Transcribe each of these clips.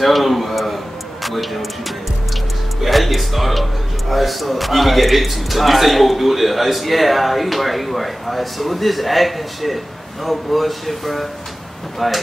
Tell them uh, what jump you been. Wait, how you get started on that jump? Alright, so You alright. can get into. Cause you say you won't do it in high school. Yeah, alright, you right, you right. Alright, so with this acting shit, no bullshit, bro. Like,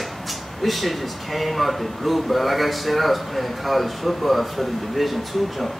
this shit just came out the blue, bro. Like I said, I was playing college football for the Division Two jump.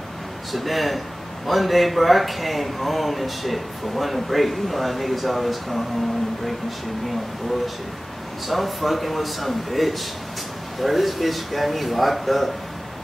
So then, one day, bro, I came home and shit for one winter break. You know how niggas always come home on the break and shit, be on bullshit. So I'm fucking with some bitch. Bro, this bitch got me locked up.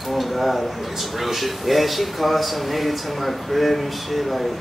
Oh God, like It's real shit. yeah, she called some nigga to my crib and shit, like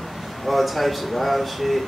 all types of wild shit.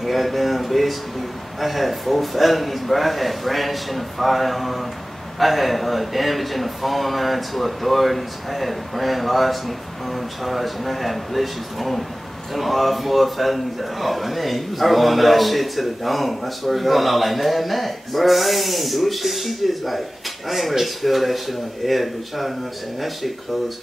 And goddamn, basically, I had four felonies, bro. I had brandishing a firearm. I had uh, damaging the phone line to authorities. I had a grand larceny um, charge, and I had malicious wounding. Them all four felonies. that I Oh man, you was I going remember that shit to the dome. I swear to going God. out like Mad Max. Bro, I ain't even do shit. She just like, I ain't gonna spill that shit on the air, but y'all know what I'm saying. That shit closed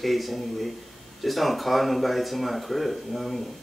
case anyway. Just don't call nobody to my crib, you know what I mean?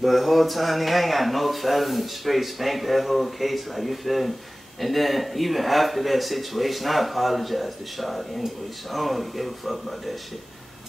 But the whole time, nigga, I ain't got no felony. Straight spanked that whole case, like, you feel me? And then, even after that situation, I apologized to Shawty anyway, so I don't really give a fuck about that shit.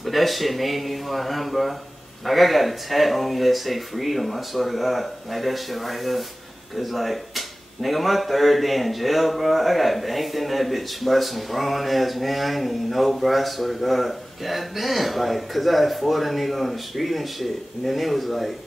But that shit made me who I am, bro. Like, I got a tat on me that say freedom, I swear to God. Like, that shit right here. Cause, like, Nigga, my third day in jail, bro, I got banked in that bitch by some grown ass man. I ain't even know, bro. I swear to God. God damn. Like, cause I had fought a nigga on the street and shit. And then it was like,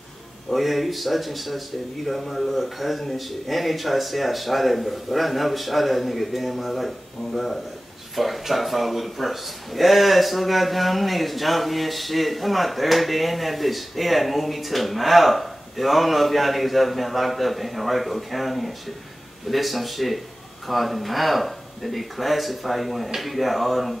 oh yeah, you such and such that beat up my little cousin and shit. And they try to say I shot at bro. But I never shot at a nigga day in my life. Oh God. Like, Fuck, try to find with the press. yeah, so goddamn them niggas jumped me and shit. And my third day in that bitch, they had moved me to the mouth. I don't know if y'all niggas ever been locked up in Henrico County and shit. But there's some shit called the mouth that they classify you in if you got all them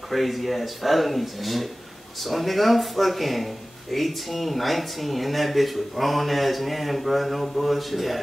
crazy ass felonies and Mhm. shit. So nigga, I'm fucking 18, 19 in that bitch with grown ass man, bro. No bullshit. Yeah.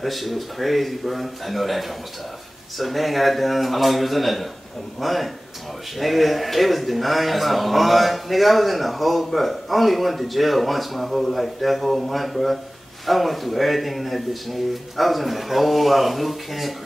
That shit was crazy, bro. I know that joint was tough. So then goddamn How long you was in that joint? a month. Oh shit. Nigga, they was denying That's my bond. Nigga, I was in the whole, bro. I only went to jail once my whole life. That whole month, bro. I went through everything in that bitch, nigga. I was in the hole out of New Kent.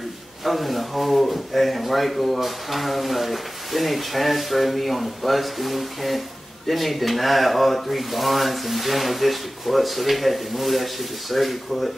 I was in the hole at Henrico off time. Like, then they transferred me on the bus to New Kent. Then they denied all three bonds in general district court, so they had to move that shit to circuit court.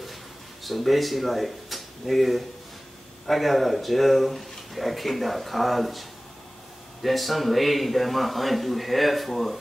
So basically, like, nigga, I got out of jail, got kicked out of college. Then some lady that my aunt do hair for,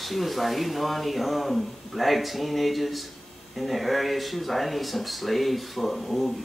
she was like, you know any um black teenagers in the area? She was like, I need some slaves for a movie.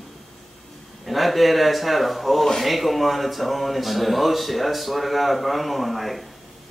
And I dead ass had a whole ankle monitor on and some more shit. I swear to God, bro, I'm on like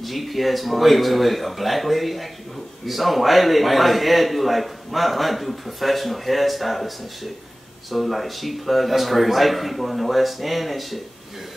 GPS monitor. Wait, wait, wait. A black lady actually? Who- Some white lady, White my lady. hair do like my aunt do professional hairstylists and shit. So like she plugged That's in crazy, white bro. people in the West End and shit.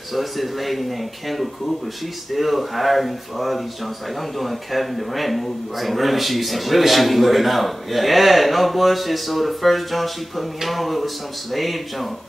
So it's this lady named Kendall Cooper. She still hiring me for all these jobs. Like I'm doing Kevin Durant movie right so now. really she, so really she was living out. Yeah. Yeah, no bullshit. So the first joint she put me on with was some slave joint.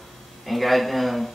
And goddamn,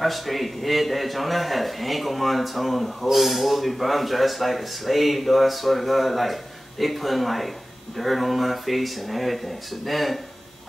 I straight did that joint. I had an ankle monitor on the whole movie, bro. I'm dressed like a slave, though. I swear to God, like, they putting like dirt on my face and everything. So then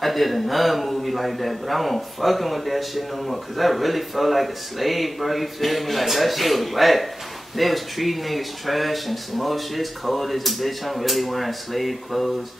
I did another movie like that, but I won't fucking with that shit no more. Cause I really felt like a slave, bro. You feel me? Like that shit was whack. They was treating niggas trash and some more shit's cold as a bitch. I'm really wearing slave clothes.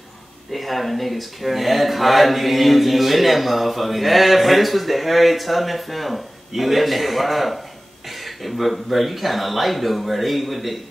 They having niggas carrying Yeah, cotton yeah, nigga, you, you in that motherfucker. Yeah, but this was the Harriet Tubman film. You Like, in that shit wild. But bro, you kind of light though, bro. They with the.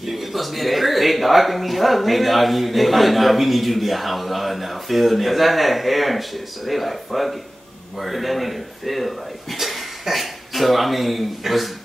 You supposed to be in They, the crib. they darkened me up, They nigga. dog you. They They like, nah, we need you to be a house. Uh, now, feel Cause. I had hair and shit, so they like fuck it. Word, But that word. nigga feel like So I mean, was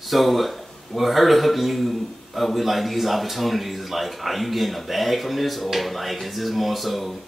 so with her hooking you up with like these opportunities is like, are you getting a bag from this or like is this more so?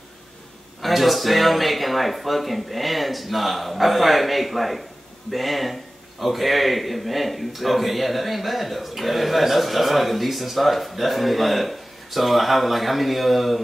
I ain't gonna Just, say I'm making like fucking bands. Nah, I probably make like band okay. event. Okay, me? yeah, that ain't bad though. That ain't bad. That's, that's like a decent start. Definitely Yeah, like. So how like how many uh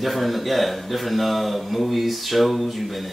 different yeah different uh movies shows you been in?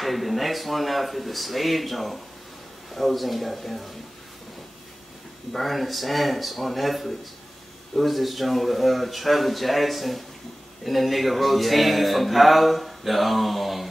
Shit, the next one after the slave jump, I was in goddamn Burning Sands on Netflix. It was this joint with uh, Trevor Jackson and the nigga Rotimi Yeah, from. Power. The um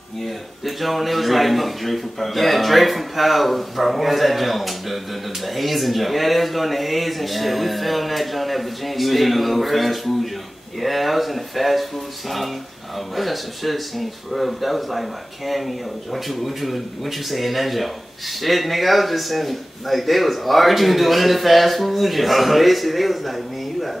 Yeah. The joint it was Drake, like nigga, Drake from Power. yeah, Uh, Drake from Power. Bro, what was Yeah. that joint? The the the, the hazing joint. Yeah, they was doing the haze and shit. We filmed that joint at Virginia State. He was State in a little fast food jump. Yeah, I was in the fast food scene. Oh, I was bro. in some shit scenes for real. but That was like my cameo joint. What you what you what you say in that joint? Shit, nigga, I was just in like they was What you doing in the fast food shit. joint? So basically, they was like, man, you gotta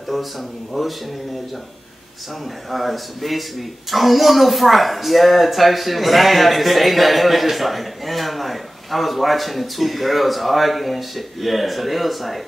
throw some emotion in that jump. So I'm like, alright. So basically, I don't want no fries. yeah, type shit. But I ain't have to say that. It was just like, damn, like I was watching the two girls arguing and shit. Yeah. So they was like,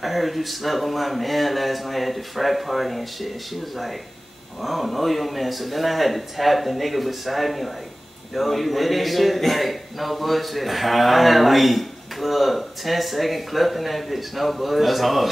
I heard you slept with my man last night at the frat party and shit. And she was like, well, I don't know your man. So then I had to tap the nigga beside me like, yo, you hear this shit? Like, no bullshit. I had How like little 10 second clip in that bitch, no bullshit. That's hard.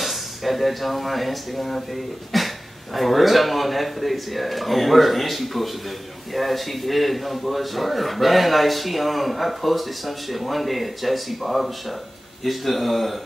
Got that on my Instagram page. Like, For real? I'm on Netflix, yeah. Oh, and, word. and she posted that jump. Yeah, she did, no bullshit. Word, bro. then like she um I posted some shit one day at Jesse Barbershop. It's the uh,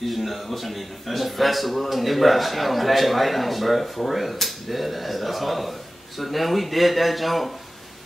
it's in, uh, what's her name? The festival. Professor Williams, Yeah, yeah, bro. she I, on I Black check Light that and out, bro. For real. Yeah, that, that's hard. So then we did that jump.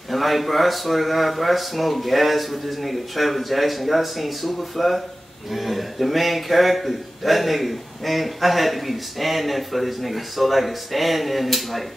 And like, bro, I swear to God, bro, I smoked gas with this nigga Trevor Jackson. Y'all seen Superfly? Yeah. The main character, that nigga, man, I had to be the stand-in for this nigga. So like a stand-in is like,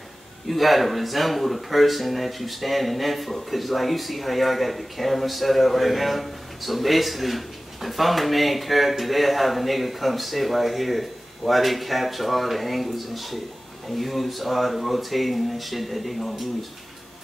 you gotta resemble the person that you standing in for. Cause like you see how y'all got the camera set up right Yeah. now. So basically, if I'm the main character, they'll have a nigga come sit right here while they capture all the angles and shit. And use all the rotating and shit that they gonna use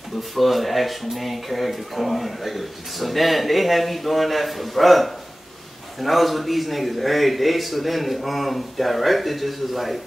before the actual main character come in. So then they had me doing that for bruh. And I was with these niggas every day. So then the um, director just was like,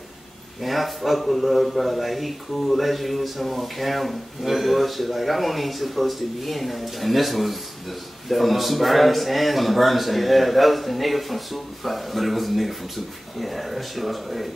man, I fuck with Lil Bro. Like, he cool. Let's use him on camera. No Yeah. bullshit. Like, I wasn't even supposed to be in that. joint. And this was this, The, from the um, Super Bernie Fly? From the joint. Bernie Sanders Yeah, that was the nigga from Superfly. But it was a nigga from Superfly. yeah, that shit was great.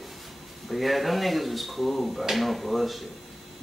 But yeah, them niggas was cool, bro. No bullshit.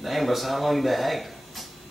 Damn, bro, so how long you been acting?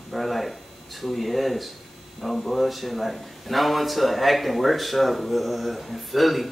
Bro, like two years. No bullshit. Like, and I went to an acting workshop with, uh, in Philly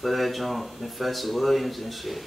for that joint, Professor Williams and shit.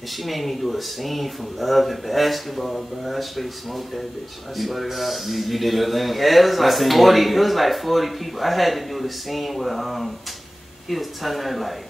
And she made me do a scene from Love and Basketball, bro. I straight smoked that bitch. I swear to God. You, you did your thing? Yeah, it was like forty. It was like forty people. I had to do the scene where um, he was telling her like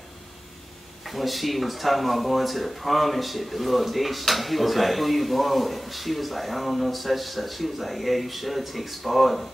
when she was talking about going to the prom and shit, the little date shit. He was Okay. like, "Who you going with?" And she was like, "I don't know such and such." She was like, "Yeah, you should take Spalding."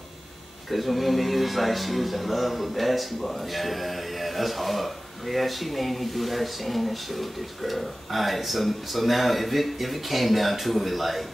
Cause remember he was like she was in love with basketball and shit. Yeah, yeah, that's hard. But yeah, she made me do that scene and shit with this girl. Alright, so so now if it if it came down to it like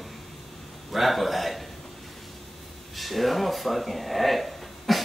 rap or act. Shit, I'm a fucking act. I-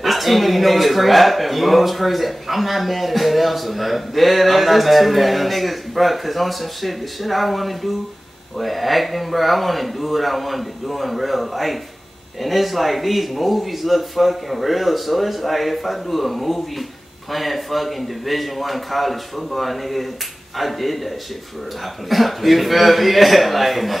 There's too many you know niggas crazy? rapping, you know what's crazy? I'm not mad at that answer, man. Yeah, there's mad too many niggas, bro. Cause on some shit, the shit I want to do with acting, bro, I want to do what I wanted to do in real life. And it's like these movies look fucking real, so it's like if I do a movie playing fucking Division One college football, nigga, I did that shit for real. I play, I You feel me? Yeah, like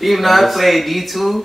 even though I played D two,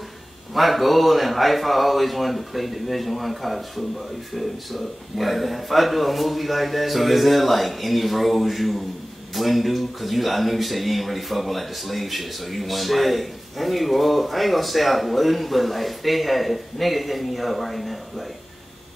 my goal in life I always wanted to play Division One college football. You feel me? So Yeah. yeah, if I do a movie like that, So nigga, is there like any roles you wouldn't do? Cause you, I know you said you ain't really fuck with like the slave shit, so you wouldn't Shit, like. Any role, I ain't gonna say I wouldn't, but like they had, if nigga hit me up right now, like,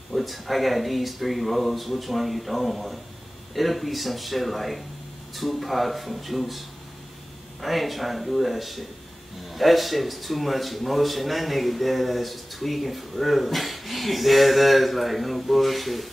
what I got these three roles, which one you don't want? It'll be some shit like Tupac from Juice. I ain't trying to do that shit. That shit was too much emotion. That nigga dead ass was tweaking for real. dead ass like no bullshit.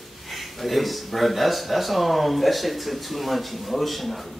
Like It's, bro, that's that's um that shit took too much emotion out of it.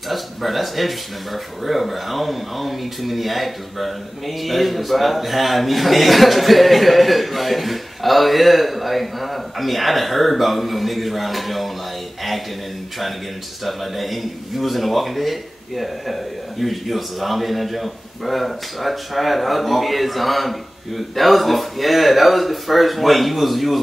That's bro that's interesting, bro. For real, bro. I don't I don't meet too many actors, bro. Me either, bro. Yeah, me neither. like, oh yeah, like nah. I mean, I done heard about you know niggas around the joint like acting and trying to get into stuff like that. And you was in The Walking Dead. Yeah, hell yeah. You was- you was a zombie in that joint. bro. so I tried out to be a zombie. You That was Oh. the yeah, that was the first one. wait. You was you was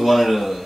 one of the.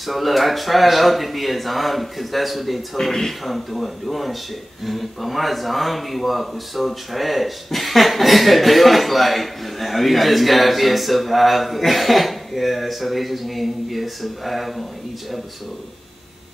So look, I tried out to be a zombie because that's what they told me to come through and do and shit. Mhm. But my zombie walk was so trash. they was like, Now, you just gotta be a survivor. yeah, so they just made me be a survivor on each episode.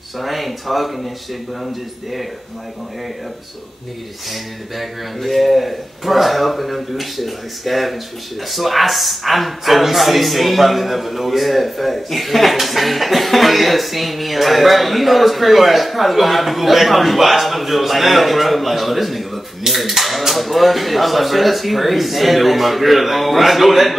So I ain't talking and shit, but I'm just there, like on every episode. Nigga just standing in the background. Yeah, Bruh. just helping them do shit, like scavenge for shit. So I, s- I'm, So I we probably seen you, probably never noticed. Yeah, facts. Niggas seen, oh yeah, seen me and like, Bro, you know what's crazy? That's probably why gonna I have to go back and rewatch them jokes like, now, look at bro. Like, oh, this nigga look familiar. No oh, bullshit. I was like, bro, that's shit, he be crazy. Sitting there with my girl, like, bro, I know that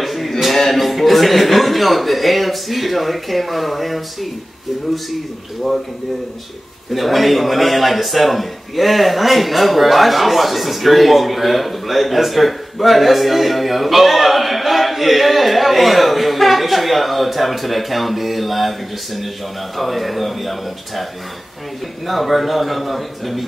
nigga. Yeah, no bullshit. This new joint, the AMC joint, it came out on AMC. The new season, The Walking Dead and shit. And then when they when they in like the settlement. Yeah, and I ain't never Bro, watched I this watched shit. it since crazy, you walking bro. there with the black That's bitch. great. Bro, that's yo, it. yo, yo. Oh, Yeah, uh, that yeah, one, yeah, that Hey, yo, one. yo, yo, make sure y'all uh, tap into that count dead live and just send this joint out to Oh, yeah. whoever y'all want to tap in. Let me just- No, bro, no, no, no. To be,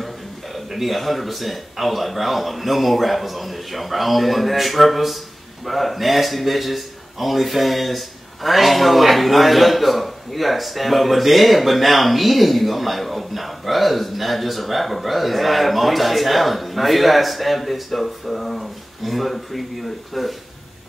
uh, to be hundred percent, I was like, bro, I don't want no more rappers on this joint, bro. I don't Yeah, want no strippers, Bruh. nasty bitches, OnlyFans. I ain't know. do I look though. You gotta stand But but then, but now meeting you, I'm like, oh, nah, bro, is not just a rapper, bro. It's Yeah, like multi-talented. Now you gotta stamp this though for um Mhm. for the preview of the clip.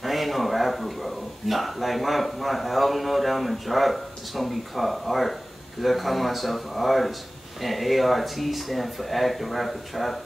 I ain't no rapper, bro. Nah. Like my my album though that I'm gonna drop, it's gonna be called Art, cause I call Mhm. myself an artist, and ART stand for actor, rapper, trap.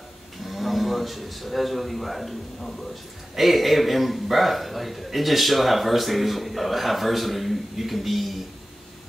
No Mm. bullshit. So that's really what I do. No bullshit. Hey, hey, and bro, like that. it just show how versatile, Appreciate uh, how versatile you, you can be,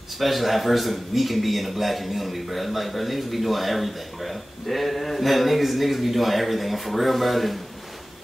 especially how versatile we can be in the black community, bro. Like, bro, niggas be doing everything, bro. Yeah, Nah, ass. niggas, niggas be doing everything, and for real, bro, the,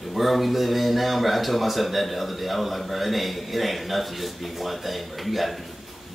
the world we live in now, bro. I told myself that the other day. I was like, bro, it ain't, it ain't enough to just be one thing, bro. You gotta do,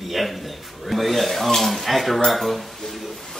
be everything for real. But yeah, um, actor, rapper,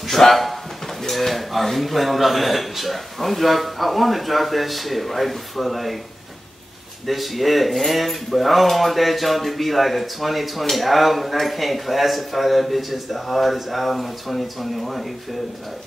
Trap. Yeah. All right, when you plan on dropping that? Trap. I'm drop. I want to drop that shit right before like this year end, but I don't want that jump to be like a 2020 album, and I can't classify that bitch as the hardest album of 2021. You feel me? Like,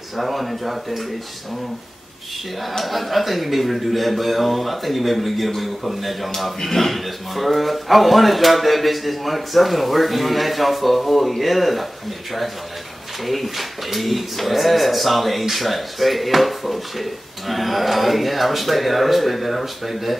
so I want to drop that bitch soon. Shit, I, I, I think you'll be able to do that, but um, I think you'll be able to get away with putting that joint off if you this month. For real, I want to drop that bitch this month because I've been working on that jump for a whole year. How many tracks on that joint? Eight, Eight, so it's, it's Yeah. a solid eight tracks. straight L4 shit. Uh, yeah, I respect that. I respect that. I respect that.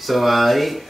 So, uh, I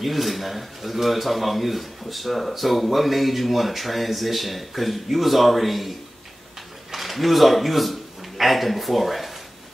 music, man. Let's go ahead and talk about music. What's up? So, what made you want to transition? Because you was already, you was al- you was acting before rap.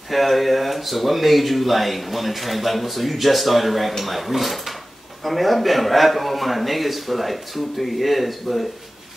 Hell yeah. So, what made you like want to trans? Like, so you just started rapping like recently? I mean, I've been rapping with my niggas for like two, three years, but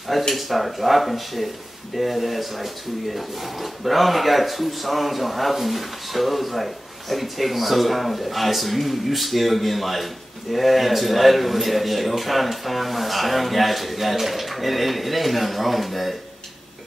I just started dropping shit dead ass like two years ago. But I only got two songs on album, so it was like I be taking my So, time with that alright, so you you still getting like, yeah, into, like, with that yeah, shit. okay. Trying to find my sound. gotcha, and gotcha. Yeah. And, and it ain't nothing wrong with that,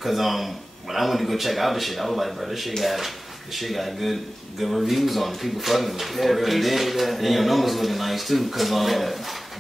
cause um when I went to go check out the shit, I was like, bro, this shit got this shit got good good reviews on it. People fucking with it. Yeah, for real. appreciate Then, that. then your numbers looking nice too, cause um. Yeah.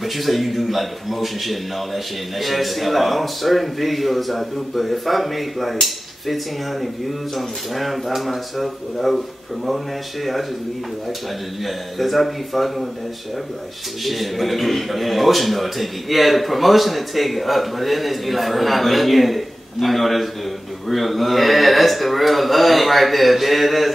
But you say you do like the promotion shit and all that shit, and that shit Yeah, just see, like on certain videos I do, but if I make like fifteen hundred views on the ground by myself without promoting that shit, I just leave it like I that. just yeah. Cause I be fucking with that shit. I be like, shit, shit, shit but the, yeah. promotion though take it. Yeah, the promotion to take it up, but then it's be Yeah, like when I look at you- it. You know that's the the real love. Yeah, that's the real love right there. Yeah, that's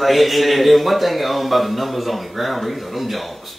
like and, you and, and then one thing um, about the numbers on the ground, you know them Jones,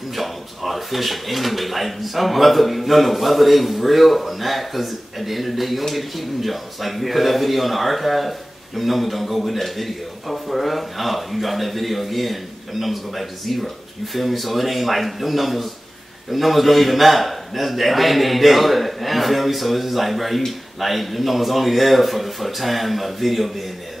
Jones artificial anyway. Like Some whether no no whether they real or not, because at the end of the day you don't get to keep them Jones. Like you put that video on the archive, them numbers don't go with that video. oh, for real? No, you drop that video again, them numbers go back to zero. You feel me? So it ain't like them numbers. Them numbers don't even matter. That's at the end of the day. that. You feel me? So it's just like, bro, you like them numbers only there for the for the time of video being there.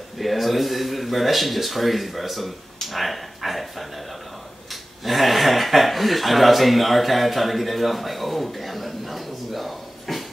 Yeah. So it's, it's, bro, that shit just crazy, bro. So I I had to find that out the hard way. I'm just I dropped to something in the archive trying to get it up. I'm like, oh damn, the numbers gone.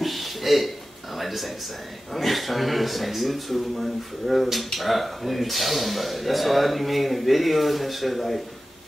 shit. I'm like, this ain't the same. I'm just trying to get some YouTube money for real. Bro, who you telling, bro? That's Yeah. why I be making videos and shit. Like,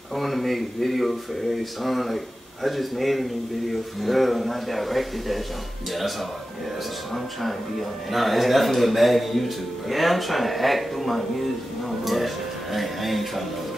I want to make a video for every song. Like, I just made a new video for Mhm. real, and I directed that jump. Yeah, that's hard. Yeah, that's so hard. I'm trying to be on that. Nah, it's definitely a bag in YouTube, bro. Yeah, I'm trying to act through my music. No Yeah. I ain't, I ain't trying to.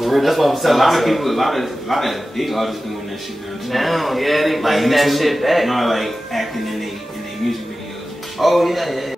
For real, that's what I'm So a telling lot of people, a lot of, a lot of big artists doing that shit now. too. Now, yeah, they Like bring that YouTube? shit back. You know, like acting in they in their music videos and shit. Oh yeah, yeah.